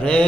ಹರೇ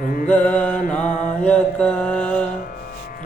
ರಂಗನಾಯಕ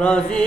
ರಾಜೀವಲೋಚನ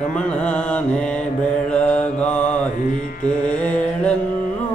ರಮಣನೆ ಬೆಳಗಾಯಿ ತೇಳನ್ನು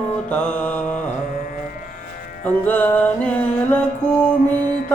ಅಂಗನೇಲ ಕುಮಿತ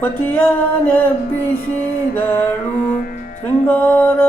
ಪತಿಯ ನೆಬ್ಬಿಸಿದಳು ಶೃಂಗಾರ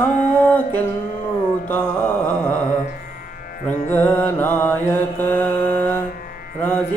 ಸಾಕೆನ್ನುತ್ತ ರಂಗನಾಯಕ ರಾಜೀವಲೋಚನ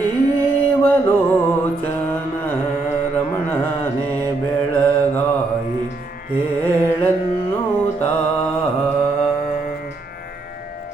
ರಮಣನೆ ಬೆಳಗಾಯಿ ತೇಳನ್ನುತ್ತ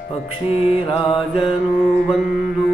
ಪಕ್ಷಿರಾಜನು ಬಂದು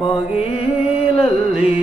ಬಾಗಿಲಲ್ಲಿ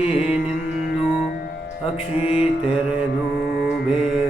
ನಿಂದು ಅಕ್ಷಿ ತೆರೆದು ಬೇಗ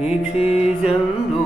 ಈಕ್ಷಿಸಂದು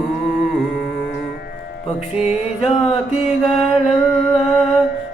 ಪಕ್ಷಿ ಜಾತಿಗಳೆಲ್ಲ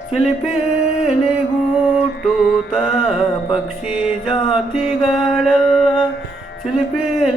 ಚಿಲಿಪಿಲಿಗೂಟುತ ಪಕ್ಷಿ ಜಾತಿಗಳೆಲ್ಲ ಚಿಲಿಪಿಲಿಗೂಟುತ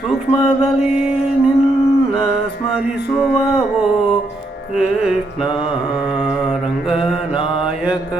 ಸೂಕ್ಷ್ಮದಲ್ಲಿ ನಿನ್ನ ಸ್ಮರಿಸುವವೋ ಕೃಷ್ಣ ರಂಗನಾಯಕ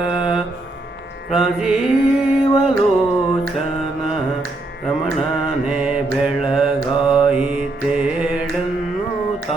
ರಾಜೀವಲೋಚನ. ರಮಣನೆ ಬೆಳಗಾಯಿ ತೇಳನ್ನುತ್ತ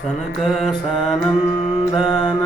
ಸನಕ ಸನಂದನ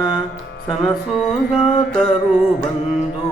ಬಂದು ಬಂದು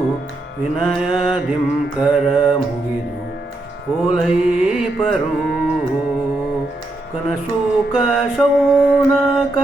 ವಿನಯದಿಂಕರ ಮುಗಿದು ಓಲೈಪರು ಕನಶೂಕ ಶೌನಕ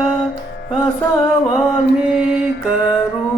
ರಸ ವಾಲ್ಮೀಕರು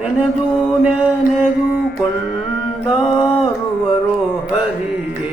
ನೆನೆದು ನೆನೆದು ಕೊಂಡಾರುವರೋ ಹರಿಯೇ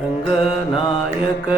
ರಂಗನಾಯಕ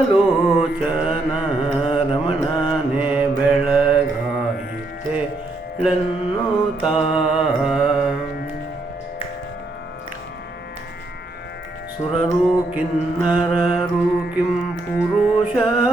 ರಾಜೀವಲೋಚನ ರಮಣನೆ ಬೆಳಗಾಯಿತೆ ಳನ್ನುತ್ತ ಸುರರು ಕಿನ್ನರರು ಕಿಂ ಪುರುಷರು ಋಗರು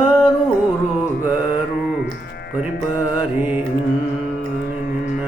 ಪರಿಪರಿ ನಿನ್ನ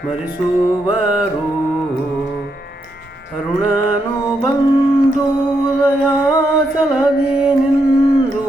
ಸ್ಮರಿಸುವರು. ಅರುಣನು ಬಂದು ದಯಾಚಲದಿ ನಿಂದು.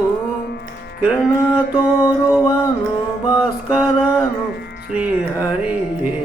ಕಿರಣ ತೋರುವನು ಭಾಸ್ಕರನು ಶ್ರೀಹರಿಯೇ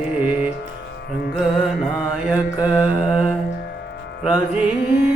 ರಂಗನಾಯಕ. ರಾಜೀವಲೋಚನ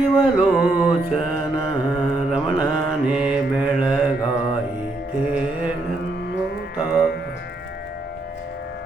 ರಮಣನೆ ಬೆಳಗಾಯಿ ತೇಳನ್ನುತ್ತ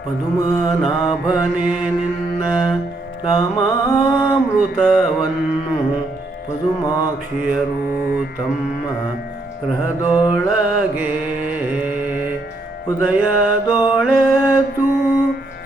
ಪದುಮನಾಭನೆ ನಿನ್ನ ರಾಮಾಮೃತವನ್ನು ಪದುಮಾಕ್ಷಿಯರು ತಮ್ಮ ಗೃಹದೊಳಗೆ ಉದಯದೊಳೆತು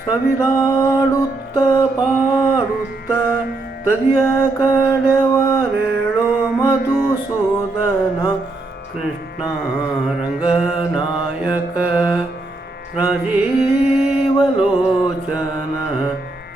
ಸವಿದಾಡುತ್ತ ಪಾಡುತ್ತ ತದಿಯ ಕಡೆವರೆಳೋ ಮಧುಸೂದನ ಕೃಷ್ಣ ರಂಗನಾಯಕ ರಾಜೀವಲೋಚನ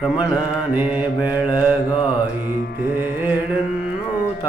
ರಮಣನೆ ಬೆಳಗಾಯಿ ತೇಳೆನ್ನುತ್ತ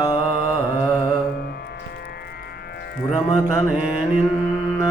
ಮುರಮತನೆ ನಿನ್ನ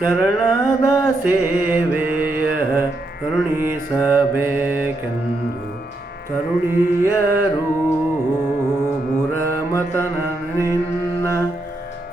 ಶರಣದ ಸೇವೆಯ ಕರುಣಿಸಬೇಕೆಂದು ತರುಣಿಯರು. ಮುರಮತನ ನಿನ್ನ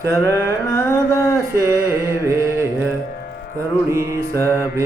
ಶರಣದ ಸೇವೆಯ ಕರುಣಿಸಬೇಕೆಂದು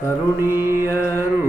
ತರುಣಿಯರು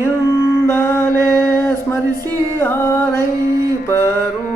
ಪರಿಪರಿಯಿಂದಲೇ ಸ್ಮರಿಸಿ ಆರೈಪರು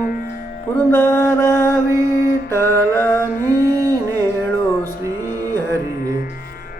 ಪುರಂದರ ವಿಠಲ ನೀನೇಳು ಶ್ರೀಹರಿಯೇ,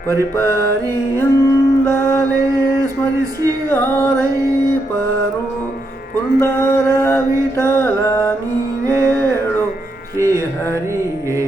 ಪರಿಪರಿಯಿಂದಲೇ ಸ್ಮರಿಸಿ ಆರೈಪರು ಪುರಂದರ ವಿಠಲ ನೀನೇಳು ಶ್ರೀಹರಿಯೇ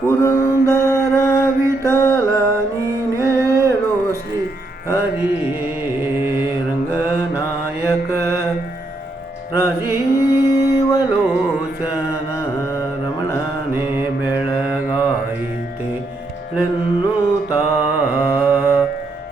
ಪುರಂದರ ರಾಜೀವಲೋಚನ ರಮಣನೆ ಬೆಳಗಾಯಿತೆ ಲೆನ್ನುತ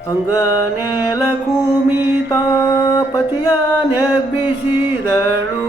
ಅಂಗನೇಲ ಕುಮಿತ ಪತಿಯ ನೆಬ್ಬಿಸಿದಳು.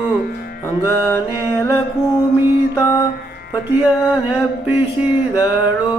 ಅಂಗನೇಲ ಕುಮಿತ ಪತಿಯ ನೆಬ್ಬಿಸಿದಳು.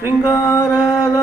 ಶೃಂಗಾರದ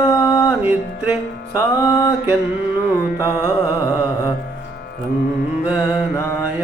ನಿದ್ರೆ ಸಾಕೆನ್ನುತ್ತಾ.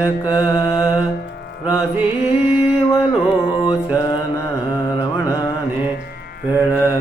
ರಂಗನಾಯಕ ರಾಜೀವಲೋಚನ ರಮಣನೆ ಬೆಳಗಾಯಿತೇಳೆನ್ನುತ್ತಾ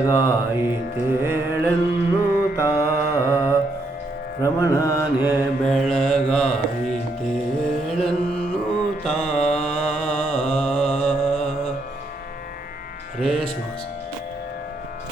ರಮಣನೆ ಬೆಳಗಾಯಿ